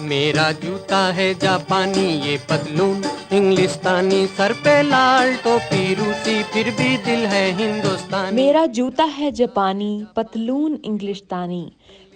मेरा जूता है जापानी ये पतलून इंग्लिस्तानी सर पे लाल टोपी रूसी फिर भी दिल है हिंदुस्तानी मेरा जूता है जापानी पतलून इंग्लिशतानी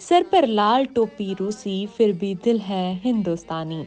सिर पर लाल टोपी रूसी ਫਿਰ ਵੀ ਦਿਲ ਹੈ ਹਿੰਦੁਸਤਾਨੀ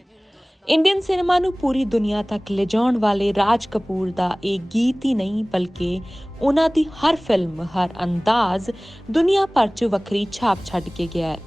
ਇੰਡੀਅਨ ਸਿਨੇਮਾ ਨੂੰ ਪੂਰੀ ਦੁਨੀਆ ਤੱਕ ਲਿਜਾਉਣ ਵਾਲੇ ਰਾਜ ਕਪੂਰ ਦਾ ਇਹ ਗੀਤ ਹੀ ਨਹੀਂ ਬਲਕਿ ਉਹਨਾਂ ਦੀ ਹਰ ਫਿਲਮ ਹਰ ਅੰਦਾਜ਼ ਦੁਨੀਆ ਭਰ 'ਚ ਵੱਖਰੀ ਛਾਪ ਛੱਡ ਕੇ ਗਿਆ ਹੈ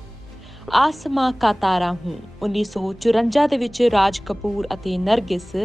ਆਸਮਾਂ ਕਾ ਤਾਰਾ ਹੂੰ। 1954 ਦੇ ਵਿੱਚ ਰਾਜ ਕਪੂਰ ਅਤੇ ਨਰਗਿਸ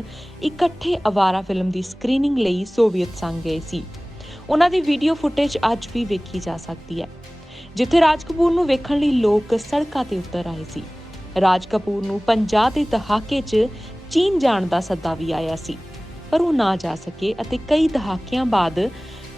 ਇਕੱਠੇ ਅਵਾਰਾ ਫਿਲਮ ਦੀ ਸਕਰੀਨਿੰਗ ਲਈ ਸੋਵੀਅਤ ਸੰਘ ਗਏ ਸੀ। ਉਹਨਾਂ ਦੀ ਵੀਡੀਓ ਫੁਟੇਜ ਅੱਜ ਵੀ ਵੇਖੀ ਜਾ ਸਕਦੀ ਹੈ, ਜਿੱਥੇ ਰਾਜ ਕਪੂਰ ਨੂੰ ਵੇਖਣ ਲਈ ਲੋਕ ਸੜਕਾਂ ਤੇ ਉਤਰ ਆਏ ਸੀ। ਰਾਜ ਕਪੂਰ ਨੂੰ 50 ਦੇ ਦਹਾਕੇ 'ਚ ਚੀਨ ਜਾਣ ਦਾ ਸੱਦਾ ਵੀ ਆਇਆ ਸੀ, ਪਰ ਉਹ ਨਾ ਜਾ ਸਕੇ ਅਤੇ ਕਈ ਦਹਾਕਿਆਂ ਬਾਅਦ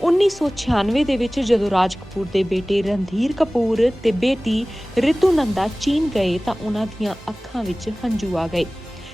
1996 ਦੇ ਵਿੱਚ ਜਦੋਂ ਰਾਜ ਕਪੂਰ ਦੇ ਬੇਟੇ ਰਣਧੀਰ ਕਪੂਰ ਤੇ ਬੇਟੀ ਰਿਤੂ ਨੰਦਾ ਚੀਨ ਗਏ ਤਾਂ ਉਹਨਾਂ ਦੀਆਂ ਅੱਖਾਂ ਵਿੱਚ ਹੰਝੂ ਆ ਗਏ।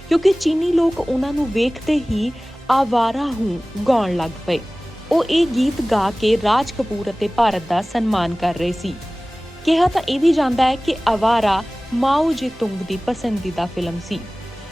ਕਿਉਂਕਿ ਚੀਨੀ ਲੋਕ ਉਹਨਾਂ ਨੂੰ ਵੇਖਦੇ ਹੀ ਆਵਾਰਾ ਹੂੰ ਗਾਉਣ ਲੱਗ ਪਏ। ਉਹ ਇਹ ਗੀਤ ਗਾ ਕੇ ਰਾਜ ਕਪੂਰ ਅਤੇ ਭਾਰਤ ਦਾ ਸਨਮਾਨ ਕਰ ਰਹੇ ਸੀ। ਕਿਹਾ ਤਾਂ ਇਹ ਵੀ ਜਾਂਦਾ ਹੈ ਕਿ ਆਵਾਰਾ ਮਾਓ ਜੇ ਤੁੰਗ ਦੀ ਪਸੰਦੀਦਾ ਫਿਲਮ ਸੀ।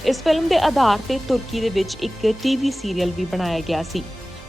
ਇਸ ਫਿਲਮ ਦੇ ਆਧਾਰ ਤੇ ਤੁਰਕੀ ਦੇ ਵਿੱਚ ਇੱਕ ਟੀਵੀ ਸੀਰੀਅਲ ਵੀ ਬਣਾਇਆ ਗਿਆ ਸੀ।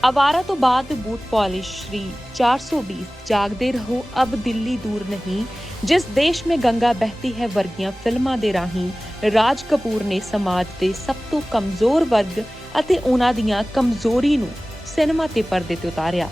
ਆਵਾਰਾ ਤੋਂ ਬਾਅਦ ਬੂਟ ਪਾਲਿਸ਼ ਸ਼੍ਰੀ 420 ਜਾਗਦੇ ਰਹੋ, ਅਬ ਦਿੱਲੀ ਦੂਰ ਨਹੀਂ। ਜਿਸ ਦੇਸ਼ ਮੇਂ ਗੰਗਾ ਬਹਿਤੀ ਹੈ, ਵਰਗੀਆਂ ਫਿਲਮਾਂ ਦੇ ਰਾਹੀਂ ਰਾਜ ਕਪੂਰ ਨੇ ਸਮਾਜ ਦੇ ਸਭ ਤੋਂ ਕਮਜ਼ੋਰ ਵਰਗ ਅਤੇ ਉਹਨਾਂ ਦੀਆਂ ਕਮਜ਼ੋਰੀ ਨੂੰ ਸਿਨੇਮਾ ਤੇ ਪਰਦੇ ਤੇ ਉਤਾਰਿਆ।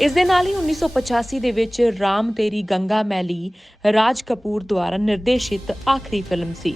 ਇਸ ਦੇ ਨਾਲ ਹੀ 1985 ਦੇ ਵਿੱਚ ਰਾਮ ਤੇਰੀ ਗੰਗਾ ਮੈਲੀ ਰਾਜ ਕਪੂਰ ਦੁਆਰਾ ਨਿਰਦੇਸ਼ਿਤ ਆਖਰੀ ਫਿਲਮ ਸੀ।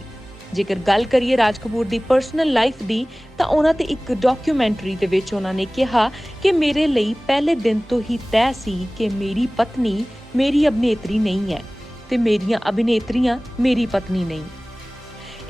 ਜੇਕਰ ਗੱਲ ਕਰੀਏ ਰਾਜ ਕਪੂਰ ਦੀ ਪਰਸਨਲ ਲਾਈਫ ਦੀ, ਤਾਂ ਉਹਨਾਂ ਤੇ ਇੱਕ ਡਾਕੂਮੈਂਟਰੀ ਦੇ ਵਿੱਚ ਉਹਨਾਂ ਨੇ ਕਿਹਾ ਕਿ ਮੇਰੇ ਲਈ ਪਹਿਲੇ ਦਿਨ ਤੋਂ ਹੀ ਤੈਅ ਸੀ ਕਿ ਮੇਰੀ ਪਤਨੀ ਮੇਰੀ ਅਭਿਨੇਤਰੀ ਨਹੀਂ ਹੈ ਤੇ ਮੇਰੀਆਂ ਅਭਿਨੇਤਰੀਆਂ ਮੇਰੀ ਪਤਨੀ ਨਹੀਂ।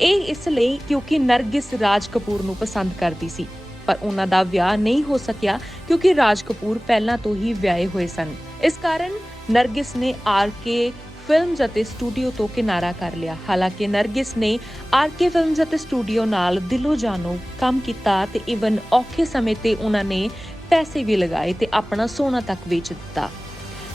ਇਹ ਇਸ ਲਈ ਕਿਉਂਕਿ ਨਰਗਿਸ ਰਾਜ ਕਪੂਰ ਨੂੰ ਪਸੰਦ ਕਰਦੀ ਸੀ, ਪਰ ਉਹਨਾਂ ਦਾ ਵਿਆਹ ਨਹੀਂ ਹੋ ਸਕਿਆ ਕਿਉਂਕਿ ਰਾਜ ਕਪੂਰ ਪਹਿਲਾਂ ਤੋਂ ਹੀ ਵਿਆਹੇ ਹੋਏ ਸਨ। ਇਸ ਕਾਰਨ ਨਰਗਿਸ ਨੇ ਆਰ ਕੇ ਫਿਲਮਜ਼ ਅਤੇ ਸਟੂਡੀਓ ਤੋਂ ਕਿਨਾਰਾ ਕਰ ਲਿਆ। ਹਾਲਾਂਕਿ ਨਰਗਿਸ ਨੇ ਆਰਕੇ ਫਿਲਮਜ਼ ਅਤੇ ਸਟੂਡੀਓ ਨਾਲ ਦਿਲੋਂ ਜਾਨੋਂ ਕੰਮ ਕੀਤਾ ਤੇ ਇਵਨ ਔਖੇ ਸਮੇਂ ਤੇ ਉਹਨਾਂ ਨੇ ਪੈਸੇ ਵੀ ਲਗਾਏ ਤੇ ਆਪਣਾ ਸੋਨਾ ਤੱਕ ਵੇਚ ਦਿੱਤਾ।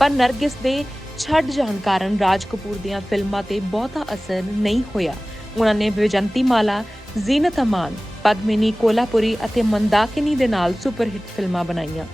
ਪਰ ਨਰਗਿਸ ਦੇ ਛੱਡ ਜਾਣ ਕਾਰਨ ਰਾਜ ਕਪੂਰ ਦੀਆਂ ਫਿਲਮਾਂ ਤੇ ਬਹੁਤਾ ਅਸਰ ਨਹੀਂ ਹੋਇਆ। ਉਹਨਾਂ ਨੇ ਵਿਜੰਤੀ ਮਾਲਾ ਜ਼ੀਨਤ ਅਮਾਨ, ਪਦਮਿਨੀ, ਕੋਲਾਪੁਰੀ ਅਤੇ ਮੰਦਾਕਿਨੀ ਦੇ ਨਾਲ ਸੁਪਰਹਿੱਟ ਫਿਲਮਾਂ ਬਣਾਈਆਂ।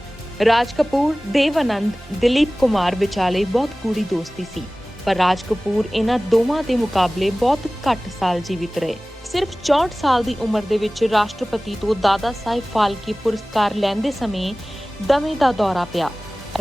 ਰਾਜ ਕਪੂਰ, ਦੇਵ ਆਨੰਦ, ਦਿਲੀਪ ਕੁਮਾਰ ਵਿਚਾਲੇ ਬਹੁਤ ਗੂੜੀ ਦੋਸਤੀ ਸੀ। ਪਰ ਰਾਜ ਕਪੂਰ ਇਹਨਾਂ ਦੋਵਾਂ ਦੇ ਮੁਕਾਬਲੇ ਬਹੁਤ ਘੱਟ ਸਾਲ ਜੀਵਿਤ ਰਹੇ। ਸਿਰਫ 64 ਸਾਲ ਦੀ ਉਮਰ ਦੇ ਵਿੱਚ ਰਾਸ਼ਟਰਪਤੀ ਤੋਂ ਦਾਦਾ ਸਾਹਿਬ ਫਾਲਕੇ ਪੁਰਸਕਾਰ ਲੈਂਦੇ ਸਮੇਂ ਦਮੇ ਦਾ ਦੌਰਾ ਪਿਆ।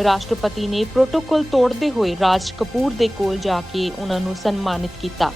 ਰਾਸ਼ਟਰਪਤੀ ਨੇ ਪ੍ਰੋਟੋਕੋਲ ਤੋੜਦੇ ਹੋਏ ਰਾਜ ਕਪੂਰ ਦੇ ਕੋਲ ਜਾ ਕੇ ਉਹਨਾਂ ਨੂੰ ਸਨਮਾਨਿਤ ਕੀਤਾ।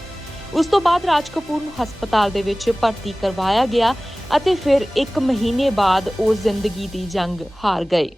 ਉਸ ਤੋਂ ਬਾਅਦ ਰਾਜ ਕਪੂਰ ਨੂੰ ਹਸਪਤਾਲ ਦੇ ਵਿੱਚ ਭਰਤੀ ਕਰਵਾਇਆ ਗਿਆ ਅਤੇ ਫਿਰ 1 ਮਹੀਨੇ ਬਾਅਦ ਉਹ ਜ਼ਿੰਦਗੀ ਦੀ ਜੰਗ ਹਾਰ ਗਏ।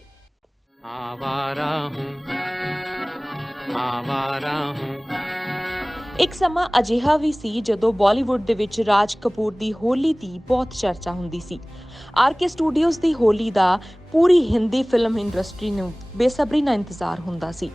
ਆਵਾਰਾ ਹੂੰ। ਆਵਾਰਾ ਇੱਕ ਸਮਾਂ ਅਜਿਹਾ ਵੀ ਸੀ ਜਦੋਂ ਬਾਲੀਵੁੱਡ ਦੇ ਵਿੱਚ ਰਾਜ ਕਪੂਰ ਦੀ ਹੋਲੀ ਦੀ ਬਹੁਤ ਚਰਚਾ ਹੁੰਦੀ ਸੀ। ਆਰਕੇ ਸਟੂਡੀਓਜ਼ ਦੀ ਹੋਲੀ ਦਾ ਪੂਰੀ ਹਿੰਦੀ ਫਿਲਮ ਇੰਡਸਟਰੀ ਨੂੰ ਬੇਸਬਰੀ ਨਾਲ ਇੰਤਜ਼ਾਰ ਹੁੰਦਾ ਸੀ।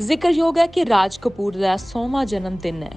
ਜ਼ਿਕਰਯੋਗ ਹੈ ਕਿ ਰਾਜ ਕਪੂਰ ਦਾ 100ਵਾਂ ਜਨਮ ਦਿਨ ਹੈ।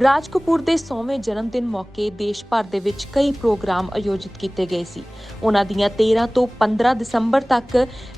ਰਾਜ ਕਪੂਰ ਦੇ 100ਵੇਂ ਜਨਮ ਦਿਨ ਮੌਕੇ ਦੇਸ਼ ਭਰ ਦੇ ਵਿੱਚ ਕਈ ਪ੍ਰੋਗਰਾਮ ਆਯੋਜਿਤ ਕੀਤੇ ਗਏ ਸੀ। ਉਹਨਾਂ ਦੀਆਂ 13 ਤੋਂ 15 ਦਸੰਬਰ ਤੱਕ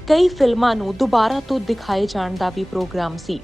ਕਈ ਫਿਲਮਾਂ ਨੂੰ ਦੁਬਾਰਾ ਤੋਂ ਦਿਖਾਏ ਜਾਣ ਦਾ ਵੀ ਪ੍ਰੋਗਰਾਮ ਸੀ।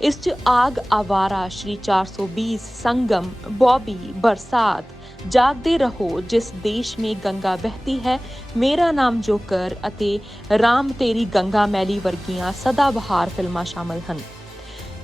ਇਸ 'ਚ ਆਗ, ਆਵਾਰਾ, ਸ਼੍ਰੀ 420 ਸੰਗਮ, ਬੌਬੀ, ਬਰਸਾਤ, ਜਾਗਦੇ ਰਹੋ, ਜਿਸ ਦੇਸ਼ ਮੇਂ ਗੰਗਾ ਬਹਿਤੀ ਹੈ, ਮੇਰਾ ਨਾਮ ਜੋਕਰ ਅਤੇ ਰਾਮ ਤੇਰੀ ਗੰਗਾ ਮੈਲੀ ਵਰਗੀਆਂ ਸਦਾ ਬਹਾਰ ਫਿਲਮਾਂ ਸ਼ਾਮਲ ਹਨ।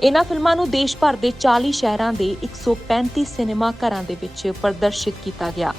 ਇਹਨਾਂ ਫਿਲਮਾਂ ਨੂੰ ਦੇਸ਼ ਭਰ ਦੇ 40 ਸ਼ਹਿਰਾਂ ਦੇ 135 ਸਿਨੇਮਾ ਘਰਾਂ ਦੇ ਵਿੱਚ ਪ੍ਰਦਰਸ਼ਿਤ ਕੀਤਾ ਗਿਆ।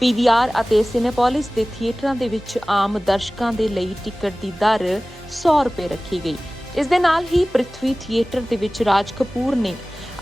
ਪੀਵੀਆਰ ਅਤੇ ਸਿਨੇਪੋਲਿਸ ਦੇ ਥੀਏਟਰਾਂ ਦੇ ਵਿੱਚ ਆਮ ਦਰਸ਼ਕਾਂ ਦੇ ਲਈ ਟਿਕਟ ਦੀ ਦਰ 100 ਰੁਪਏ ਰੱਖੀ ਗਈ। ਇਸ ਦੇ ਨਾਲ ਹੀ ਪ੍ਰਿਥਵੀ ਥੀਏਟਰ ਦੇ ਵਿੱਚ ਰਾਜ ਕਪੂਰ ਨੇ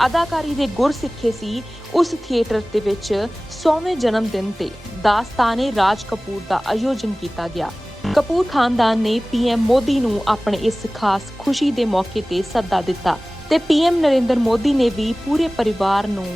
ਅਦਾਕਾਰੀ ਦੇ ਗੁਰ ਸਿੱਖੇ ਸੀ। ਉਸ ਥੀਏਟਰ ਦੇ ਵਿੱਚ 100ਵੇਂ ਜਨਮ ਦਿਨ ਤੇ ਦਾਸਤਾਨੇ ਰਾਜ ਕਪੂਰ ਦਾ ਆਯੋਜਨ ਕੀਤਾ ਗਿਆ। ਕਪੂਰ ਖਾਨਦਾਨ ਨੇ ਪੀਐਮ ਮੋਦੀ ਨੂੰ ਆਪਣੇ ਇਸ ਖਾਸ ਖੁਸ਼ੀ ਦੇ ਮੌਕੇ ਤੇ ਸੱਦਾ ਦਿੱਤਾ। ਤੇ ਪੀਐਮ ਨਰਿੰਦਰ ਮੋਦੀ ਨੇ ਵੀ ਪੂਰੇ ਪਰਿਵਾਰ ਨੂੰ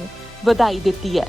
ਵਧਾਈ ਦਿੱਤੀ ਹੈ।